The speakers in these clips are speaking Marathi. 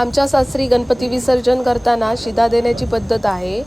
आमच्या सासरी गणपती विसर्जन करताना शिदा देण्याची पद्धत आहे.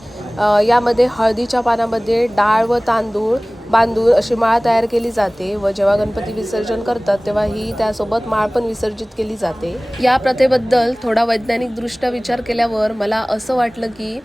यामध्ये हळदीच्या पानामध्ये डाळ व तांदूळ बांधून अशी माळ तयार केली जाते व जेव्हा गणपती विसर्जन करतात तेव्हा ही त्यासोबत माळ पण विसर्जित केली जाते. या प्रथेबद्दल थोडा वैज्ञानिकदृष्ट्या विचार केल्यावर मला असं वाटलं की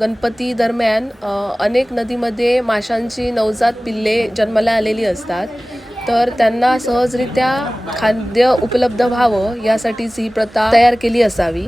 गणपती दरम्यान अनेक नदीमध्ये माशांची नवजात पिल्ले जन्माला आलेली असतात. तर त्यांना सहजरित्या खाद्य उपलब्ध व्हावं यासाठीच ही प्रथा तयार केली असावी.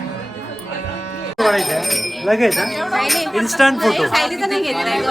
काढायचं लगेच इन्स्टंट फोटो सायलीचा नाही घेतलाय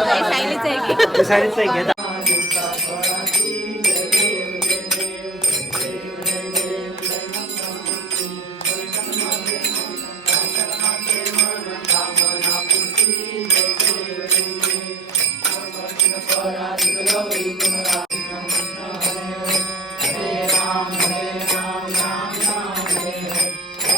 सायलीचा एक. घ्या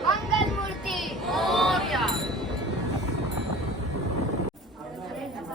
मंगलमूर्ती मोरया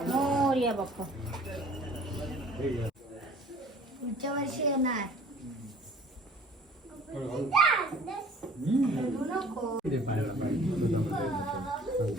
मोरया बाप्पा पुढच्या वर्षी येणार रडू नको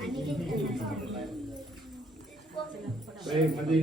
आणि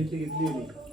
घेतलं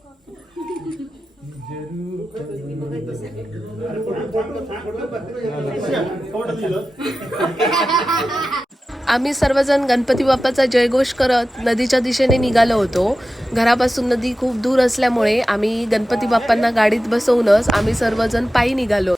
आम्ही सर्वजण गणपती बाप्पाचा जयघोष करत नदीच्या दिशेने निघालो होतो. घरापासून नदी खूप दूर असल्यामुळे आम्ही गणपती बाप्पांना गाडीत बसवूनच आम्ही सर्वजण पायी निघालो.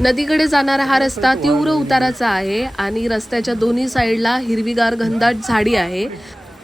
नदीकडे जाणारा हा रस्ता तीव्र उताराचा आहे आणि रस्त्याच्या दोन्ही साईडला हिरवीगार घनदाट झाडी आहे.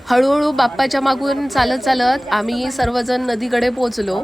हळूहळू बाप्पाच्या मागून चालत चालत आम्ही सर्वजण नदीकडे पोहोचलो.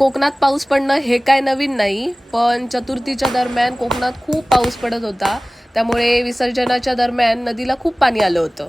कोकणात पाऊस पडणं हे काय नवीन नाही पण चतुर्थीच्या दरम्यान कोकणात खूप पाऊस पडत होता. त्यामुळे विसर्जनाच्या दरम्यान नदीला खूप पाणी आलं होतं.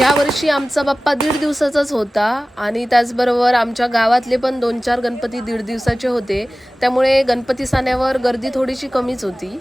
यावर्षी आमचा बाप्पा दीड दिवसाचाच होता आणि त्याचबरोबर आमच्या गावातले पण दोन चार गणपती दीड दिवसाचे होते. त्यामुळे गणपती साण्यावर गर्दी थोडीशी कमीच होती.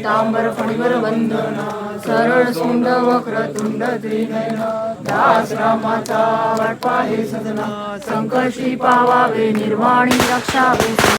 पीतांबर फणीवर वंदन सरळ सोंड वक्रतुंड त्रिनयन दास रामाचा वाटपा हे सदना संकर्षी पावावे निर्वाणी रक्षावे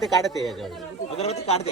ते काढते याच्यावर. अगरबत्ती काढते.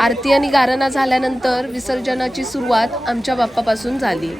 आरती आणि गारणा झाल्यानंतर विसर्जनाची सुरुवात आमच्या बाप्पापासून झाली.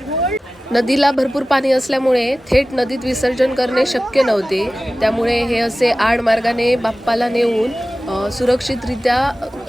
नदीला भरपूर पाणी असल्यामुळे थेट नदीत विसर्जन करणे शक्य नव्हते. त्यामुळे हे असे आडमार्गाने बाप्पाला नेऊन सुरक्षितरित्या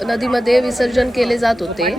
नदीमध्ये विसर्जन केले जात होते.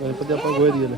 गणपती आपण गोव्यात गेले.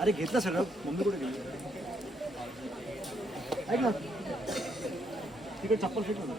अरे घेतलं सगळं. मम्मी कुठे गेली? ऐक ना. तिकडे चप्पल फिट ना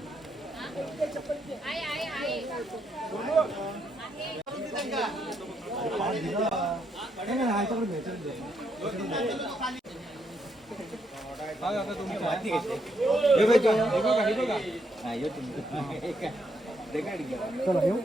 चला येऊ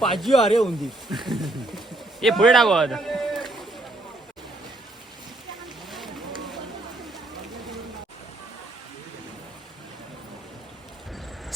पाजी अरे उंदी हे पुढे टाकू आता.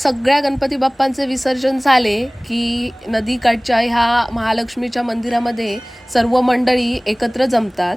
सगळ्या गणपती बाप्पांचे विसर्जन झाले की नदीकाठच्या ह्या महालक्ष्मीच्या मंदिरामध्ये सर्व मंडळी एकत्र जमतात.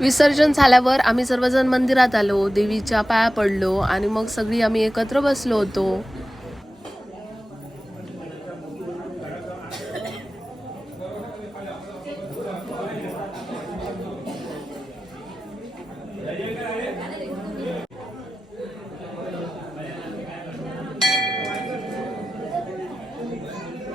विसर्जन झाल्यावर आम्ही सर्वजण मंदिरात आलो देवीच्या पाया पडलो आणि मग सगळी आम्ही एकत्र बसलो होतो.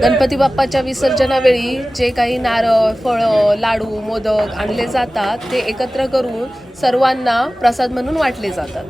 गणपती बाप्पाच्या विसर्जनावेळी जे काही नारळ फळं लाडू मोदक आणले जातात ते एकत्र करून सर्वांना प्रसाद म्हणून वाटले जातात.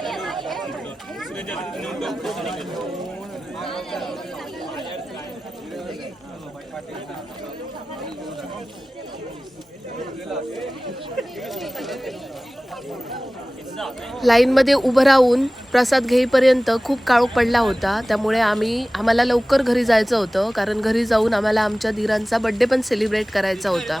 लाईनमध्ये उभं राहून प्रसाद घेईपर्यंत खूप काळोख पडला होता. त्यामुळे आम्ही आम्हाला लवकर घरी जायचं होतं कारण घरी जाऊन आम्हाला आमच्या धीरांचा बड्डे पण सेलिब्रेट करायचा होता.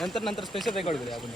नंतर नंतर स्पेशल रेकॉर्ड करूया आपण.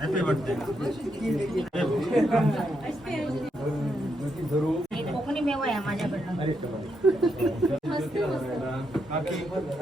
हॅपी बर्थडे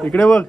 इकडे बघ.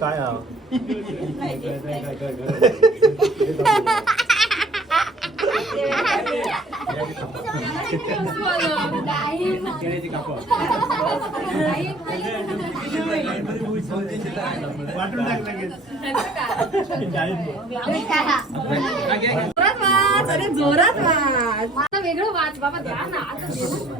काय हा? वाटून टाक लगेच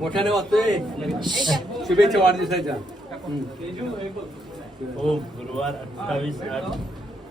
मोठ्याने वाचतोय. शुभेच्छा वाढदिवसाच्या. हो गुरुवार अठ्ठावीस आठ.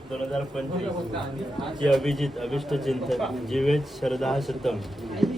दोन हजार पंचवीस ची अभिजित अभिष्ट चिंतन जीवेत श्रद्धा श्रुतम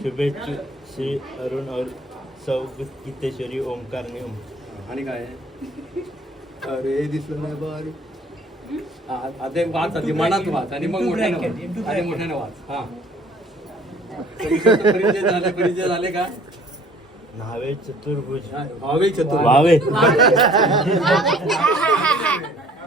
शुभेच्छू श्री अरुण और सौगीतेश्वरी ओंकार नियम आणि काय? अरे दिसलं नाही बारी आता वाच आधी मनात वाच आणि मग मोठ्याने वाच. आणि मोठ्याने वाच हा. परिचय झाले परिचय झाले का? न्हावे चतुर्भुज हा, व्हावे चतुर वावे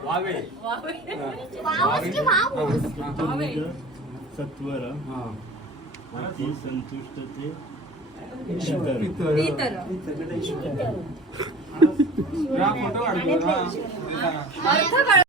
वावे. चतुर्भुज सत्वर हा. अति संतुष्ट ते इतर फोटो काढतो.